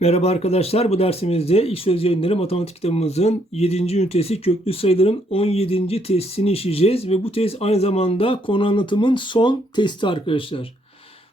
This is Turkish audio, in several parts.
Merhaba arkadaşlar. Bu dersimizde ilk söz yayınları matematik kitabımızın 7. ünitesi köklü sayıların 17. testini işleyeceğiz. Ve bu test aynı zamanda konu anlatımın son testi arkadaşlar.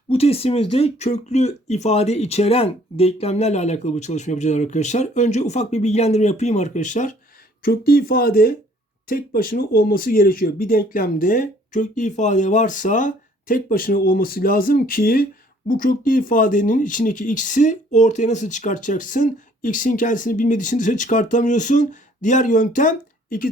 Bu testimizde köklü ifade içeren denklemlerle alakalı bu çalışma yapacağız arkadaşlar. Önce ufak bir bilgilendirme yapayım arkadaşlar. Köklü ifade tek başına olması gerekiyor. Bir denklemde köklü ifade varsa tek başına olması lazım ki bu köklü ifadenin içindeki x'i ortaya nasıl çıkartacaksın? X'in kendisini bilmediği için dışarı çıkartamıyorsun. Diğer yöntem iki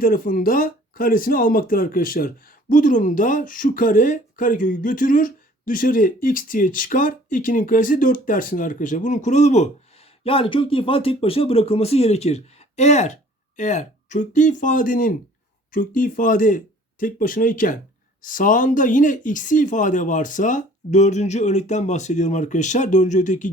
tarafında karesini almaktır arkadaşlar. Bu durumda şu kare karekökü götürür. Dışarı x diye çıkar. 2'nin karesi 4 dersin arkadaşlar. Bunun kuralı bu. Yani köklü ifade tek başına bırakılması gerekir. Eğer eğer köklü ifadenin köklü ifade tek başına iken sağında yine x'i ifade varsa dördüncü örnekten bahsediyorum arkadaşlar. Dördüncü örnekteki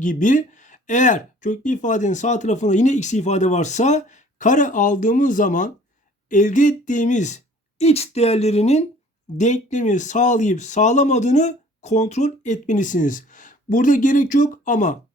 gibi eğer köklü ifadenin sağ tarafında yine x ifade varsa kare aldığımız zaman elde ettiğimiz x değerlerinin denklemi sağlayıp sağlamadığını kontrol etmelisiniz. Burada gerek yok ama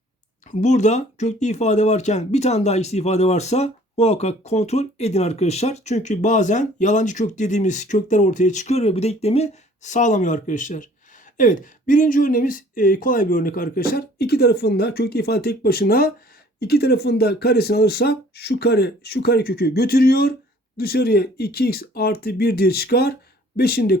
burada köklü ifade varken bir tane daha x ifade varsa muhakkak kontrol edin arkadaşlar. Çünkü bazen yalancı kök dediğimiz kökler ortaya çıkıyor ve bu denklemi sağlamıyor arkadaşlar. Evet birinci örneğimiz e, kolay bir örnek arkadaşlar. İki tarafında köklü ifade tek başına iki tarafında karesini alırsak şu kare şu kare kökü götürüyor. Dışarıya 2x artı 1 diye çıkar. 5'in de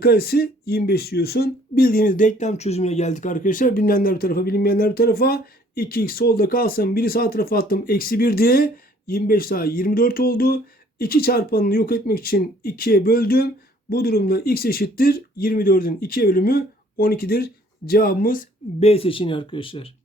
karesi 25 diyorsun. Bildiğimiz denklem çözümüne geldik arkadaşlar. Bilinenler bir tarafa bilinmeyenler bir tarafa. 2x solda kalsın biri sağ tarafa attım eksi 1 diye. 25 daha 24 oldu. 2 çarpanını yok etmek için 2'ye böldüm. Bu durumda x eşittir 24'ün 2'ye bölümü 12'dir. Cevabımız B seçeneği arkadaşlar.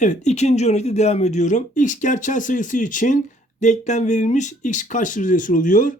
Evet ikinci örnekte devam ediyorum. X gerçel sayısı için denklem verilmiş. X kaçtır diye soruluyor.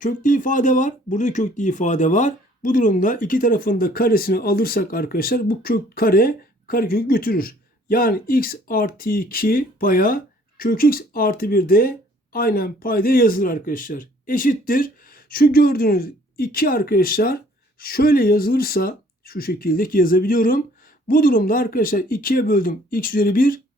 Köklü ifade var. Burada köklü ifade var. Bu durumda iki tarafında karesini alırsak arkadaşlar bu kök kare karekökü götürür. Yani x artı 2 paya kök x artı 1 de aynen payda yazılır arkadaşlar. Eşittir. Şu gördüğünüz 2 arkadaşlar şöyle yazılırsa şu şekilde yazabiliyorum. Bu durumda arkadaşlar 2'ye böldüm x üzeri 1.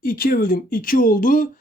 2'ye böldüm 2 oldu.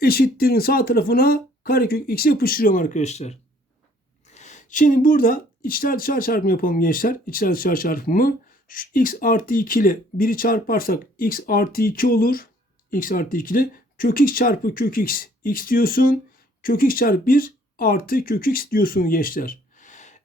Eşittirin sağ tarafına karekök x yapıştırıyorum arkadaşlar. Şimdi burada içler dışarı çarpımı yapalım gençler. İçler dışarı çarpımı. Şu x artı 2 ile 1'i çarparsak x artı 2 olur. x artı 2 ile kök x çarpı kök x x diyorsun. Kök x çarpı 1 artı kök x diyorsun gençler.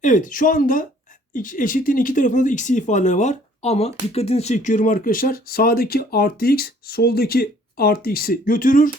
Evet şu anda eşitliğin iki tarafında da x ifadeler var. Ama dikkatinizi çekiyorum arkadaşlar. Sağdaki artı x soldaki artı x'i götürür.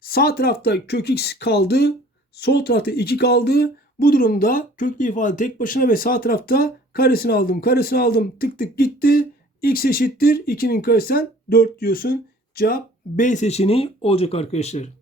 Sağ tarafta kök x kaldı. Sol tarafta 2 kaldı. Bu durumda köklü ifade tek başına ve sağ tarafta karesini aldım. Karesini aldım. Tık tık gitti. x eşittir. 2'nin karesinden 4 diyorsun. Cevap B seçeneği olacak arkadaşlar.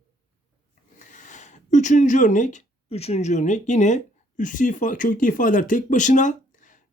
Üçüncü örnek. Üçüncü örnek yine üstü ifa, köklü ifadeler tek başına.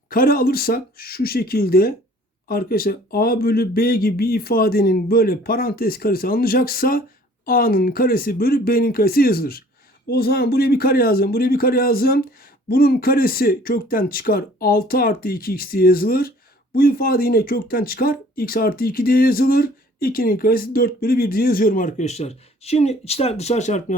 Kare alırsak şu şekilde arkadaşlar a bölü b gibi bir ifadenin böyle parantez karesi alınacaksa a'nın karesi bölü b'nin karesi yazılır. O zaman buraya bir kare yazdım. Buraya bir kare yazdım. Bunun karesi kökten çıkar. 6 artı 2x diye yazılır. Bu ifade yine kökten çıkar. x artı 2 diye yazılır. 2'nin karesi 4 bölü 1 diye yazıyorum arkadaşlar. Şimdi içler dışarı çarpımı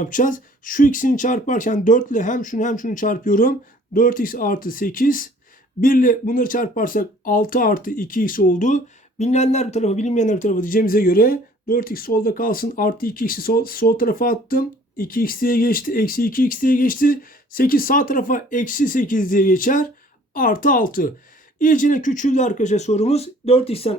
yapacağız. Şu x'ini çarparken 4 ile hem şunu hem şunu çarpıyorum. 4x artı 8. 1 ile bunları çarparsak 6 artı 2x oldu. Bilinenler bir tarafa bilinmeyenler bir tarafa diyeceğimize göre 4x solda kalsın. Artı 2x'i sol, sol tarafa attım. 2x diye geçti. Eksi 2x diye geçti. 8 sağ tarafa eksi 8 diye geçer. Artı 6. İyicene küçüldü arkadaşlar sorumuz. 4x'ten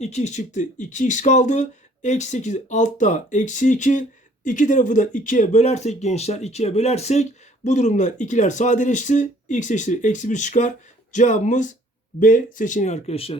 2x çıktı. 2x kaldı. Eksi 8 altta eksi 2. İki tarafı da 2'ye bölersek gençler 2'ye bölersek bu durumda ikiler sadeleşti. X eşittir eksi 1 çıkar. Cevabımız B seçeneği arkadaşlar.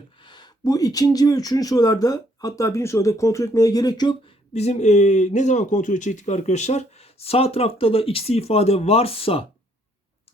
Bu ikinci ve üçüncü sorularda hatta birinci soruda kontrol etmeye gerek yok. Bizim e, ne zaman kontrol edecektik arkadaşlar? Sağ tarafta da x ifade varsa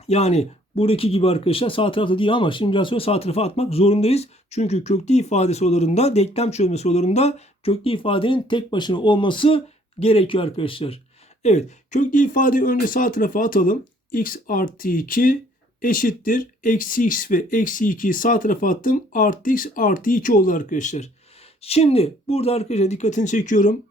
yani buradaki gibi arkadaşlar sağ tarafta değil ama şimdi sonra sağ tarafa atmak zorundayız. Çünkü köklü ifade sorularında denklem çözme sorularında köklü ifadenin tek başına olması gerekiyor arkadaşlar. Evet köklü ifadeyi önce sağ tarafa atalım. x artı 2 eşittir. Eksi x ve eksi 2'yi sağ tarafa attım. Artı x artı 2 oldu arkadaşlar. Şimdi burada arkadaşlar dikkatini çekiyorum.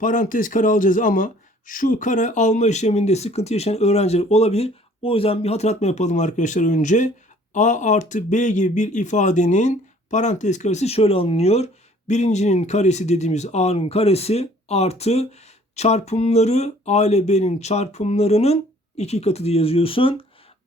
Parantez kare alacağız ama şu kare alma işleminde sıkıntı yaşayan öğrenciler olabilir. O yüzden bir hatırlatma yapalım arkadaşlar önce. A artı B gibi bir ifadenin parantez karesi şöyle alınıyor. Birincinin karesi dediğimiz A'nın karesi artı çarpımları A ile B'nin çarpımlarının iki katı diye yazıyorsun.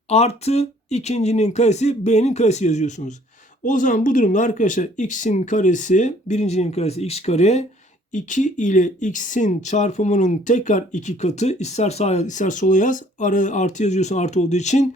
Artı ikincinin karesi B'nin karesi yazıyorsunuz. O zaman bu durumda arkadaşlar x'in karesi birincinin karesi x kare 2 ile x'in çarpımının tekrar iki katı ister sağa yaz ister sola yaz ara, artı yazıyorsun artı olduğu için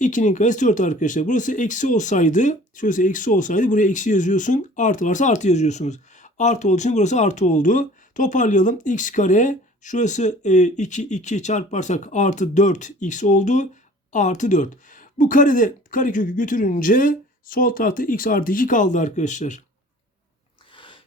2'nin karesi 4 arkadaşlar. Burası eksi olsaydı şurası eksi olsaydı buraya eksi yazıyorsun artı varsa artı yazıyorsunuz. Artı olduğu için burası artı oldu. Toparlayalım x kare şurası 2 e, 2 çarparsak artı 4 x oldu artı 4. Bu karede karekökü götürünce Sol tarafta x artı 2 kaldı arkadaşlar.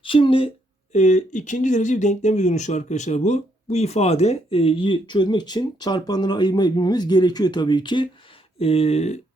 Şimdi e, ikinci derece bir denkleme dönüşü arkadaşlar bu. Bu ifadeyi çözmek için çarpanlara ayırmayı bilmemiz gerekiyor tabii ki. E,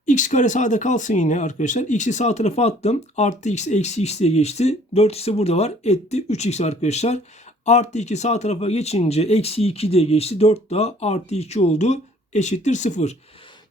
x kare sağda kalsın yine arkadaşlar. x'i sağ tarafa attım. Artı x eksi x diye geçti. 4 ise burada var. Etti 3x arkadaşlar. Artı 2 sağ tarafa geçince eksi 2 diye geçti. 4 daha artı 2 oldu. Eşittir 0.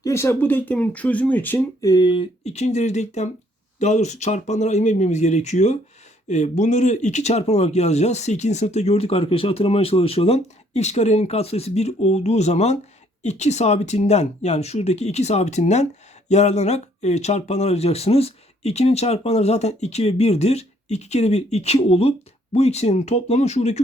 Gençler bu denklemin çözümü için e, ikinci derece denklem daha doğrusu çarpanlara ayırmamız gerekiyor. E, bunları iki çarpan olarak yazacağız. 8. sınıfta gördük arkadaşlar hatırlamaya çalışalım. x karenin katsayısı 1 olduğu zaman iki sabitinden yani şuradaki iki sabitinden yararlanarak e, çarpanlar arayacaksınız. 2'nin çarpanları zaten 2 ve 1'dir. 2 kere 1 2 olup bu ikisinin toplamı şuradaki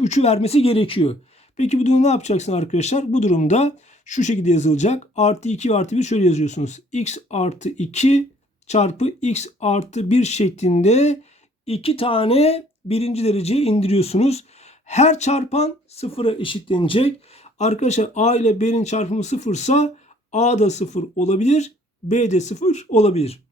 3'ü vermesi gerekiyor. Peki bu durumda ne yapacaksın arkadaşlar? Bu durumda şu şekilde yazılacak. Artı 2 ve artı 1 şöyle yazıyorsunuz. x artı 2 çarpı x artı 1 şeklinde iki tane birinci dereceye indiriyorsunuz. Her çarpan sıfıra eşitlenecek. Arkadaşlar a ile b'nin çarpımı sıfırsa a da sıfır olabilir. b de sıfır olabilir.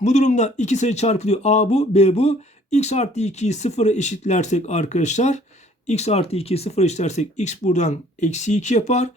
Bu durumda iki sayı çarpılıyor. a bu b bu. x artı 2'yi sıfıra eşitlersek arkadaşlar x artı 2'yi sıfıra eşitlersek x buradan eksi 2 yapar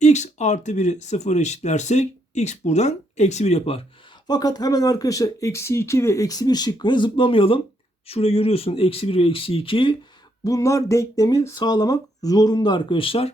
x artı 1'i 0 eşitlersek x buradan eksi 1 yapar. Fakat hemen arkadaşlar eksi 2 ve eksi 1 şıkkını zıplamayalım. Şurada görüyorsun eksi 1 ve eksi 2. Bunlar denklemi sağlamak zorunda arkadaşlar.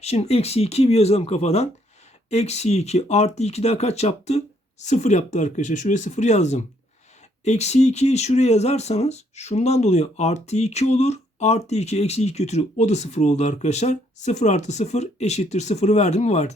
Şimdi eksi 2 bir yazalım kafadan. Eksi 2 artı 2 daha kaç yaptı? 0 yaptı arkadaşlar. Şuraya 0 yazdım. Eksi 2'yi şuraya yazarsanız şundan dolayı artı 2 olur. Artı 2 eksi 2 götürü o da 0 oldu arkadaşlar. 0 artı 0 eşittir 0'ı verdi mi vardı.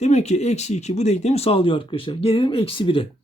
Demek ki eksi 2 bu denklemi sağlıyor arkadaşlar. Gelelim eksi 1'e.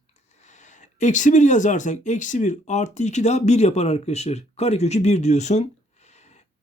Eksi 1 yazarsak eksi 1 artı 2 daha 1 yapar arkadaşlar. Karekökü 1 diyorsun.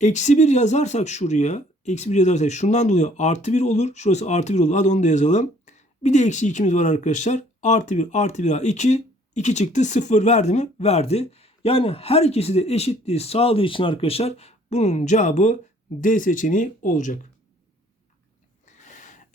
Eksi 1 yazarsak şuraya. Eksi 1 yazarsak şundan dolayı artı 1 olur. Şurası artı 1 olur. Hadi onu da yazalım. Bir de eksi 2'miz var arkadaşlar. Artı 1 artı 1 daha 2. 2 çıktı. 0 verdi mi? Verdi. Yani her ikisi de eşitliği sağladığı için arkadaşlar bunun cevabı D seçeneği olacak.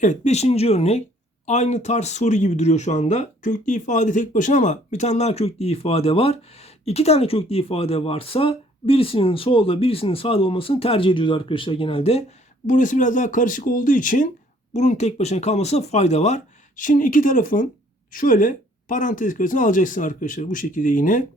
Evet 5. örnek aynı tarz soru gibi duruyor şu anda. Köklü ifade tek başına ama bir tane daha köklü ifade var. İki tane köklü ifade varsa birisinin solda birisinin sağda olmasını tercih ediyoruz arkadaşlar genelde. Burası biraz daha karışık olduğu için bunun tek başına kalmasına fayda var. Şimdi iki tarafın şöyle parantez karesini alacaksın arkadaşlar bu şekilde yine.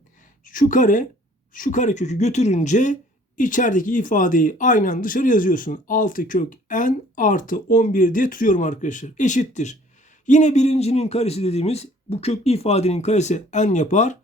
Şu kare şu kare kökü götürünce içerideki ifadeyi aynen dışarı yazıyorsun. 6 kök n artı 11 diye tutuyorum arkadaşlar. Eşittir. Yine birincinin karesi dediğimiz bu köklü ifadenin karesi n yapar.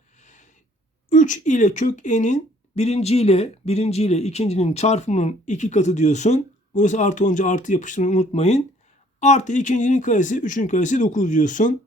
3 ile kök n'in birinci ile birinci ile ikincinin çarpımının iki katı diyorsun. Burası artı olunca artı yapıştırmayı unutmayın. Artı ikincinin karesi, üçün karesi 9 diyorsun.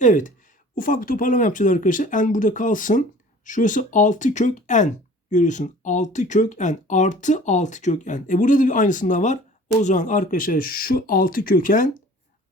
Evet. Ufak bir toparlama yapacağız arkadaşlar. N burada kalsın. Şurası 6 kök n. Görüyorsun 6 kök n artı 6 kök n. E burada da bir aynısından var. O zaman arkadaşlar şu 6 köken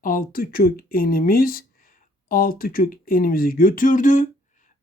6 kök n'imiz 6 kök n'imizi götürdü.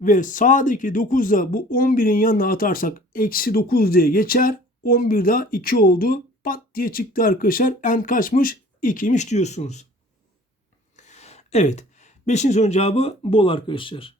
Ve sağdaki 9'da bu 11'in yanına atarsak eksi 9 diye geçer. 11 daha 2 oldu. Pat diye çıktı arkadaşlar. N kaçmış? 2'miş diyorsunuz. Evet. 5. sorunun cevabı bol arkadaşlar.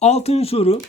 6. soru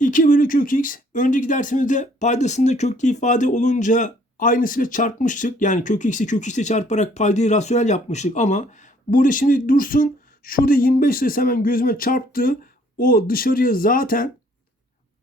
2 bölü kök x. Önceki dersimizde paydasında köklü ifade olunca aynısıyla çarpmıştık. Yani kök x'i kök x'le çarparak paydayı rasyonel yapmıştık. Ama burada şimdi dursun. Şurada 25 sayısı hemen gözüme çarptı. O dışarıya zaten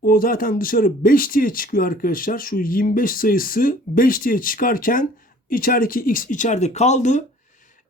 O zaten dışarı 5 diye çıkıyor arkadaşlar. Şu 25 sayısı 5 diye çıkarken içerideki x içeride kaldı.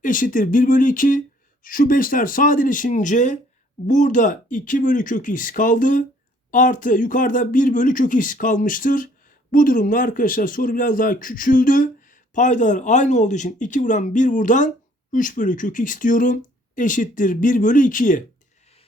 Eşittir 1 bölü 2. Şu 5'ler sadeleşince burada 2 bölü kök x kaldı. Artı yukarıda 1 bölü kök x kalmıştır. Bu durumda arkadaşlar soru biraz daha küçüldü. Paydalar aynı olduğu için 2 buradan 1 buradan 3 bölü kök x diyorum. Eşittir 1 bölü 2'ye.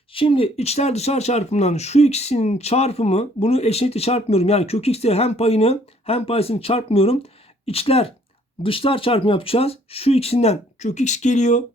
Şimdi içler dışlar çarpımından şu ikisinin çarpımı bunu eşitlikle çarpmıyorum. Yani kök x'te hem payını hem paysını çarpmıyorum. İçler dışlar çarpımı yapacağız. Şu ikisinden kök x geliyor.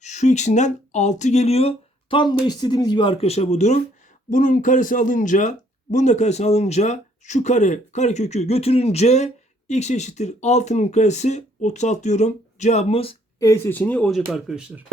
Şu ikisinden 6 geliyor. Tam da istediğimiz gibi arkadaşlar bu durum. Bunun karesi alınca bunun da karesini alınca şu kare kare kökü götürünce x eşittir 6'nın karesi 36 diyorum. Cevabımız E seçeneği olacak arkadaşlar.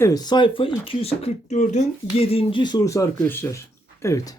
Evet sayfa 244'ün 7. sorusu arkadaşlar. Evet.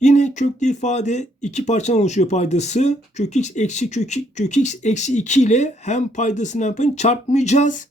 Yine köklü ifade iki parçadan oluşuyor paydası. Kök x eksi kök, kök x eksi 2 ile hem paydasını hem çarpmayacağız.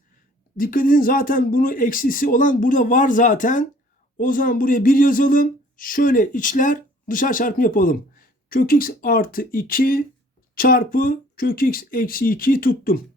Dikkat edin zaten bunu eksisi olan burada var zaten. O zaman buraya 1 yazalım. Şöyle içler dışarı çarpımı yapalım. Kök x artı 2 çarpı kök x eksi 2'yi tuttum.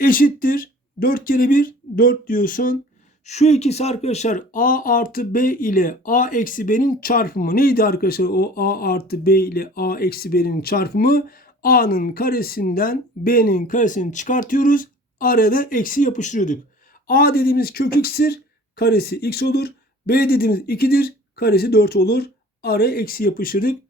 Eşittir. 4 kere 1 4 diyorsun. Şu ikisi arkadaşlar a artı b ile a eksi b'nin çarpımı. Neydi arkadaşlar o a artı b ile a eksi b'nin çarpımı? a'nın karesinden b'nin karesini çıkartıyoruz. Araya da eksi yapıştırıyorduk. a dediğimiz kök x'tir. Karesi x olur. B dediğimiz 2'dir. Karesi 4 olur. Araya eksi yapıştırdık.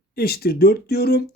Eşittir 4 diyorum.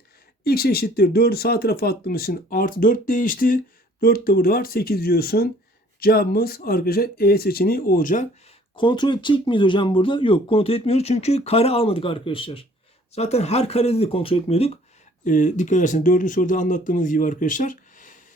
x eşittir 4'ü sağ tarafa attığımız için artı 4 değişti. 4 de burada var. 8 diyorsun. Cevabımız arkadaşlar E seçeneği olacak. Kontrol edecek miyiz hocam burada? Yok kontrol etmiyoruz çünkü kare almadık arkadaşlar. Zaten her karede de kontrol etmiyorduk. E, dikkat ederseniz 4. soruda anlattığımız gibi arkadaşlar.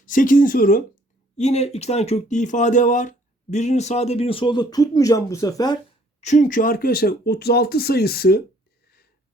8. soru. Yine iki tane köklü ifade var. Birini sağda birini solda tutmayacağım bu sefer. Çünkü arkadaşlar 36 sayısı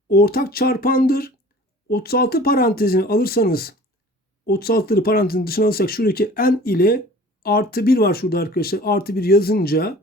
ortak çarpandır. 36 parantezini alırsanız 36'ları parantezin dışına alırsak şuradaki n ile artı 1 var şurada arkadaşlar. Artı 1 yazınca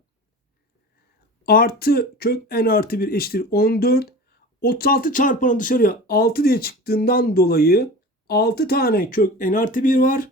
artı kök n artı 1 eşittir 14. 36 çarpanı dışarıya 6 diye çıktığından dolayı 6 tane kök n artı 1 var.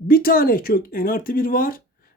Bir tane kök n artı 1 var.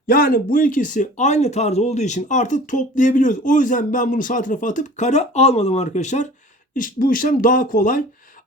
Yani bu ikisi aynı tarz olduğu için artık toplayabiliyoruz. O yüzden ben bunu sağ tarafa atıp kare almadım arkadaşlar. İşte bu işlem daha kolay.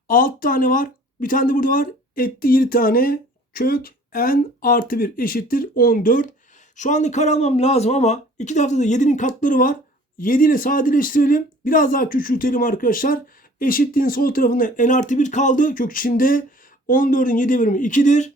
6 tane var. Bir tane de burada var. Etti 7 tane kök n artı 1 eşittir 14. Şu anda kare almam lazım ama iki tarafta da 7'nin katları var. 7 ile sadeleştirelim. Biraz daha küçültelim arkadaşlar. Eşitliğin sol tarafında n artı 1 kaldı. Kök içinde 14'ün 7 bölümü 2'dir.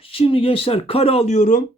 Şimdi gençler kare alıyorum.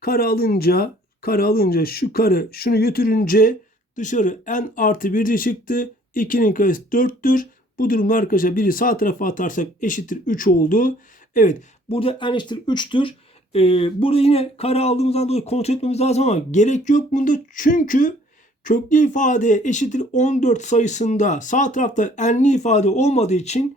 Kare alınca kare alınca şu kare şunu götürünce dışarı n artı 1 diye çıktı. 2'nin karesi 4'tür. Bu durumda arkadaşlar biri sağ tarafa atarsak eşittir 3 oldu. Evet burada n eşittir 3'tür. Ee, burada yine kare aldığımızdan dolayı kontrol etmemiz lazım ama gerek yok bunda. Çünkü köklü ifade eşittir 14 sayısında sağ tarafta n'li ifade olmadığı için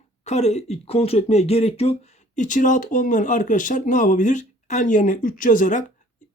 kare kontrol etmeye gerek yok. İçi rahat olmayan arkadaşlar ne yapabilir? n yerine 3 yazarak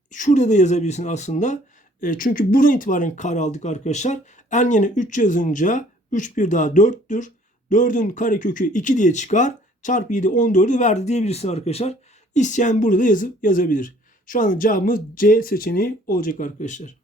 şurada da yazabilirsin aslında. E, çünkü buradan itibaren kare aldık arkadaşlar. n yerine 3 yazınca 3 bir daha 4'tür. 4'ün karekökü 2 diye çıkar. Çarpı 7 14'ü verdi diyebilirsin arkadaşlar. İsteyen burada yazıp yazabilir. Şu anda cevabımız C seçeneği olacak arkadaşlar.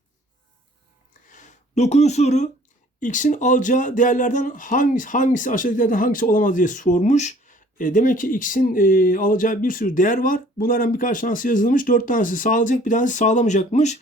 9. soru. X'in alacağı değerlerden hangisi, hangisi aşağıdakilerden hangisi olamaz diye sormuş. E, demek ki X'in e, alacağı bir sürü değer var. Bunlardan birkaç tanesi yazılmış. 4 tanesi sağlayacak bir tanesi sağlamayacakmış.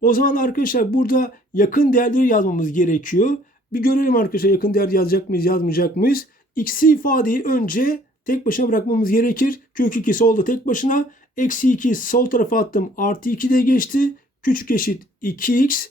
O zaman arkadaşlar burada yakın değerleri yazmamız gerekiyor. Bir görelim arkadaşlar yakın değer yazacak mıyız yazmayacak mıyız? X'i ifadeyi önce tek başına bırakmamız gerekir. Kök 2 solda tek başına. Eksi 2 sol tarafa attım. Artı 2 de geçti. Küçük eşit 2x.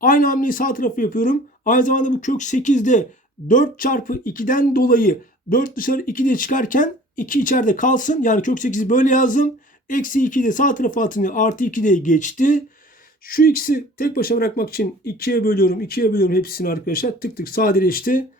Aynı hamleyi sağ tarafa yapıyorum. Aynı zamanda bu kök 8'de 4 çarpı 2'den dolayı 4 dışarı 2 diye çıkarken 2 içeride kalsın. Yani kök 8'i böyle yazdım. Eksi 2 de sağ tarafa atınca artı 2 de geçti. Şu x'i tek başına bırakmak için 2'ye bölüyorum. 2'ye bölüyorum hepsini arkadaşlar. Tık tık sadeleşti.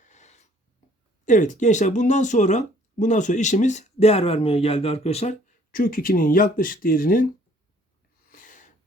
Evet gençler bundan sonra bundan sonra işimiz değer vermeye geldi arkadaşlar. Kök 2'nin yaklaşık değerinin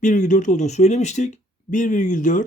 1,4 olduğunu söylemiştik. 1,4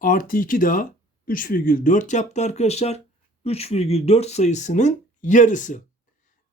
artı 2 daha 3,4 yaptı arkadaşlar. 3,4 sayısının yarısı.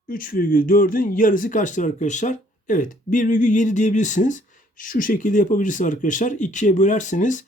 3,4'ün yarısı kaçtır arkadaşlar? Evet 1,7 diyebilirsiniz. Şu şekilde yapabilirsiniz arkadaşlar. 2'ye bölersiniz.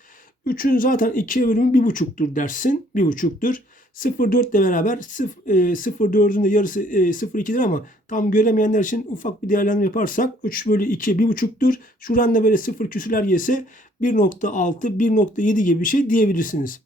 3'ün zaten 2'ye bölümü 1,5'tur dersin. 1,5'tur. 0,4 ile beraber 0,4'ün de yarısı 0,2'dir ama tam göremeyenler için ufak bir değerlendirme yaparsak 3 bölü 2 1,5'tur. Şuran da böyle 0 küsürler yese 1,6 1,7 gibi bir şey diyebilirsiniz.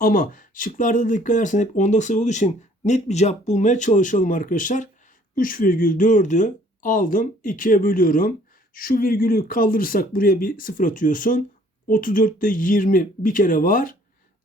Ama şıklarda da dikkat edersen hep onda sayı olduğu için net bir cevap bulmaya çalışalım arkadaşlar. 3,4'ü aldım 2'ye bölüyorum. Şu virgülü kaldırırsak buraya bir sıfır atıyorsun. 34'te 20 bir kere var.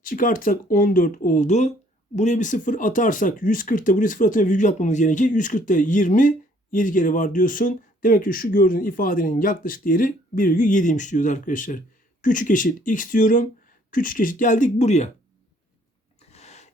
Çıkartsak 14 oldu. Buraya bir sıfır atarsak 140'ta buraya sıfır atınca virgül atmamız gerekir. 140'ta 20 7 kere var diyorsun. Demek ki şu gördüğün ifadenin yaklaşık değeri 1,7'ymiş diyoruz arkadaşlar. Küçük eşit x diyorum. Küçük eşit geldik buraya.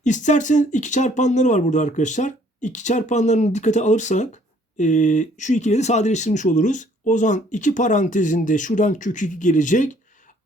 İsterseniz iki çarpanları var burada arkadaşlar. İki çarpanlarını dikkate alırsak e, şu ikileri sadeleştirmiş oluruz. O zaman iki parantezinde şuradan kök 2 gelecek.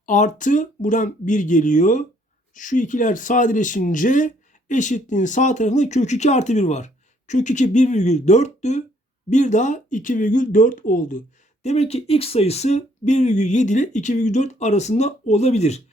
Artı buradan 1 geliyor. Şu ikiler sadeleşince eşitliğin sağ tarafında kök 2 artı 1 var. Kök 2 1,4'tü. Bir daha 2,4 oldu. Demek ki x sayısı 1,7 ile 2,4 arasında olabilir.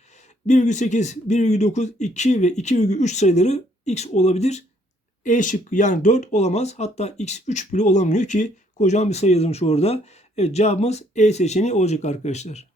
1,8, 1,9, 2 ve 2,3 sayıları x olabilir. E şıkkı yani 4 olamaz. Hatta x 3 bile olamıyor ki kocaman bir sayı yazılmış orada. Evet cevabımız E seçeneği olacak arkadaşlar.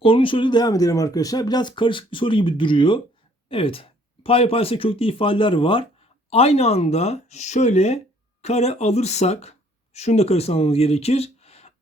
Onun soruyla devam edelim arkadaşlar. Biraz karışık bir soru gibi duruyor. Evet. Pay paysa köklü ifadeler var. Aynı anda şöyle kare alırsak şunu da karesini almamız gerekir.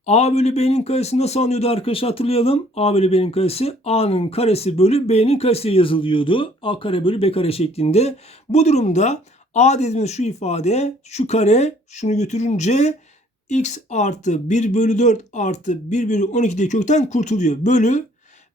A bölü B'nin karesi nasıl alınıyordu arkadaşlar hatırlayalım. A bölü B'nin karesi A'nın karesi bölü B'nin karesi yazılıyordu. A kare bölü B kare şeklinde. Bu durumda A dediğimiz şu ifade şu kare şunu götürünce x artı 1 bölü 4 artı 1 bölü 12 diye kökten kurtuluyor. Bölü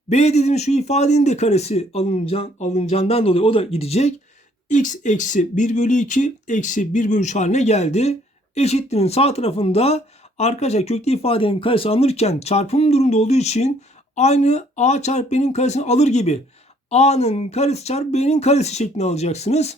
B dediğimiz şu ifadenin de karesi alıncan, alınacağından dolayı o da gidecek. x eksi 1 bölü 2 eksi 1 bölü 3 haline geldi. Eşitliğin sağ tarafında arkadaşlar köklü ifadenin karesi alınırken çarpım durumda olduğu için aynı a çarpı b'nin karesini alır gibi a'nın karesi çarpı b'nin karesi şeklinde alacaksınız.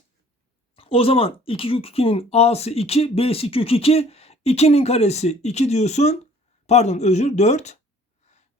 O zaman 2 kök 2'nin a'sı 2 b'si kök 2 2'nin karesi 2 diyorsun. Pardon özür 4.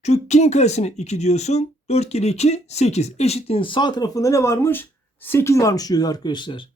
Kök 2'nin karesini 2 diyorsun. 4 kere 2 8. Eşitliğin sağ tarafında ne varmış? 8 varmış diyor arkadaşlar.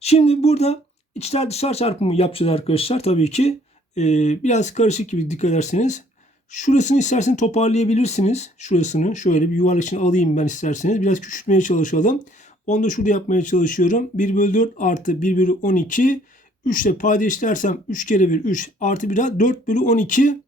Şimdi burada içler dışlar çarpımı yapacağız arkadaşlar. Tabii ki ee, biraz karışık gibi dikkat ederseniz. Şurasını isterseniz toparlayabilirsiniz. Şurasını şöyle bir yuvarlak için alayım ben isterseniz. Biraz küçültmeye çalışalım. Onu da şurada yapmaya çalışıyorum. 1 bölü 4 artı 1 bölü 12. 3 ile payda işlersem 3 kere 1 3 artı 1 daha 4 bölü 12.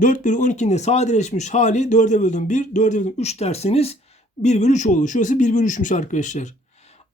4 bölü 12'nin de sadeleşmiş hali 4'e böldüm 1. 4'e böldüm 3 derseniz 1 bölü 3 oldu. Şurası 1 bölü 3'müş arkadaşlar.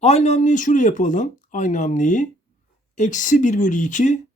Aynı hamleyi şuraya yapalım. Aynı hamleyi. Eksi 1 bölü 2.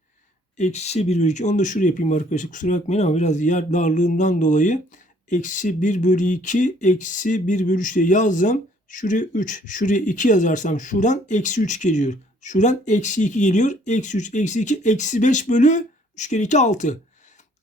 Eksi 1 bölü 2. Onu da şuraya yapayım arkadaşlar. Kusura bakmayın ama biraz yer darlığından dolayı. Eksi 1 bölü 2. Eksi 1 bölü 3 diye yazdım. Şuraya 3. Şuraya 2 yazarsam şuradan eksi 3 geliyor. Şuradan eksi 2 geliyor. Eksi 3, eksi 2, eksi 5 bölü 3 kere 2 6.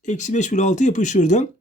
Eksi 5 bölü 6 yapıştırdım.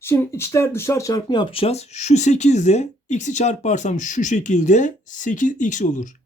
Şimdi içler dışlar çarpımı yapacağız. Şu 8 de x'i çarparsam şu şekilde 8x olur.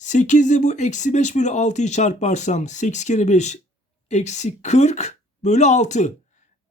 8 de bu eksi 5 bölü 6'yı çarparsam 8 kere 5 eksi 40 bölü 6.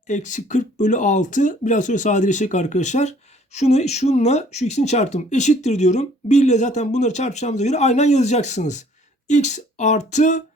Eksi 40 bölü 6 biraz sonra sadeleşecek arkadaşlar. Şunu şunla şu x'in çarptım. Eşittir diyorum. 1 ile zaten bunları çarpacağımıza göre aynen yazacaksınız. x artı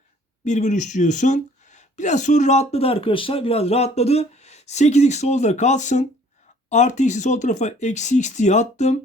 1 bölü 3 diyorsun. Biraz soru rahatladı arkadaşlar. Biraz rahatladı. 8x solda kalsın. Artı x'i sol tarafa eksi x diye attım.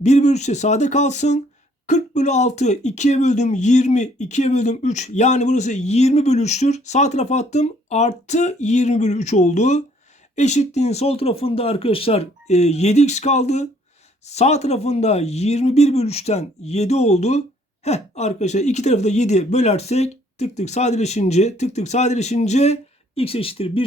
1 bölü 3 de sade kalsın. 40 bölü 6 2'ye böldüm 20 2'ye böldüm 3 yani burası 20 bölü 3'tür. Sağ tarafa attım artı 20 bölü 3 oldu. Eşitliğin sol tarafında arkadaşlar e, 7x kaldı. Sağ tarafında 21 bölü 3'ten 7 oldu. Heh arkadaşlar iki tarafı da 7'ye bölersek tık tık sadeleşince tık tık sadeleşince x eşittir 1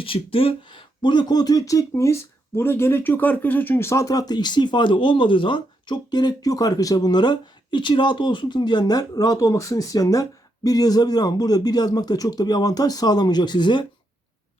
çıktı. Burada kontrol edecek miyiz? Burada gerek yok arkadaşlar çünkü sağ tarafta x ifade olmadığı zaman çok gerek yok arkadaşlar bunlara. İçi rahat olsun diyenler, rahat olmak isteyenler bir yazabilir ama burada bir yazmak da çok da bir avantaj sağlamayacak size.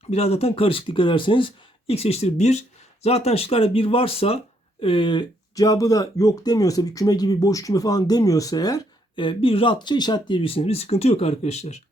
Biraz zaten karışık dikkat ederseniz. X eşittir 1. Zaten şıklarda 1 varsa e, cevabı da yok demiyorsa bir küme gibi boş küme falan demiyorsa eğer e, bir rahatça işaretleyebilirsiniz. Bir sıkıntı yok arkadaşlar.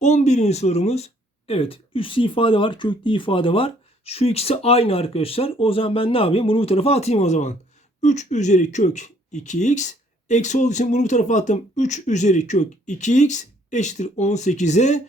11. sorumuz. Evet üstü ifade var. Köklü ifade var. Şu ikisi aynı arkadaşlar. O zaman ben ne yapayım? Bunu bu tarafa atayım o zaman. 3 üzeri kök 2x. Eksi olduğu için bunu bu tarafa attım. 3 üzeri kök 2x eşittir 18'e.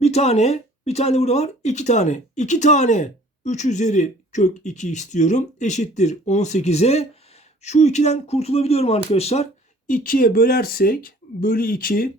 Bir tane bir tane burada var. iki tane. iki tane 3 üzeri kök 2x diyorum. Eşittir 18'e. Şu ikiden kurtulabiliyorum arkadaşlar. 2'ye bölersek bölü 2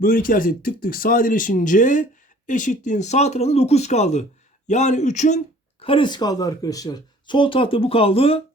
bölü 2 dersek tık tık sadeleşince eşitliğin sağ tarafında 9 kaldı. Yani 3'ün karesi kaldı arkadaşlar. Sol tarafta bu kaldı.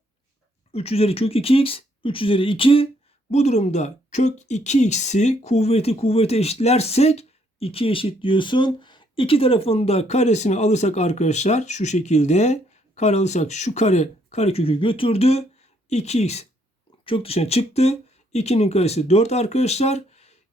3 üzeri kök 2x 3 üzeri 2 bu durumda kök 2x'i kuvveti kuvvete eşitlersek 2 eşit diyorsun. İki tarafında karesini alırsak arkadaşlar şu şekilde kare alırsak şu kare kare kökü götürdü. 2x kök dışına çıktı. 2'nin karesi 4 arkadaşlar.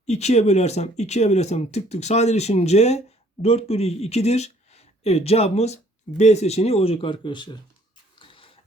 2'ye bölersem 2'ye bölersem tık tık sadeleşince 4 bölü 2'dir. Evet cevabımız B seçeneği olacak arkadaşlar.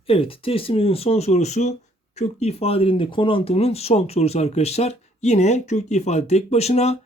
Evet testimizin son sorusu köklü ifadelerinde konu anlatımının son sorusu arkadaşlar. Yine köklü ifade tek başına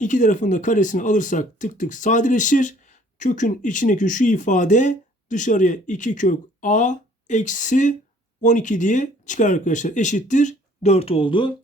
iki tarafında karesini alırsak tık tık sadeleşir. Kökün içindeki şu ifade dışarıya 2 kök a eksi 12 diye çıkar arkadaşlar. Eşittir 4 oldu.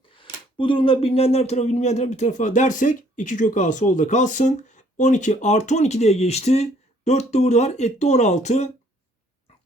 Bu durumda bilinenler bir tarafa bilmeyenler bir tarafa dersek 2 kök a solda kalsın. 12 artı 12 diye geçti. 4 de burada var. Etti 16.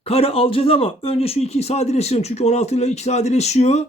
Kare alacağız ama önce şu 2'yi sadeleştirelim. Çünkü 16 ile 2 sadeleşiyor.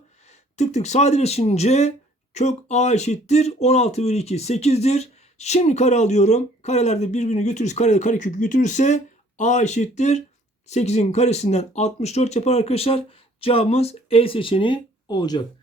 Tık tık sadeleşince kök a eşittir. 16 bölü 2 8'dir. Şimdi kare alıyorum. Karelerde birbirini götürürüz. Karede kare kökü götürürse a eşittir. 8'in karesinden 64 yapar arkadaşlar. Cevabımız E seçeneği olacak.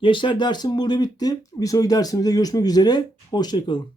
Gençler dersim burada bitti. Bir sonraki dersimizde görüşmek üzere. Hoşçakalın.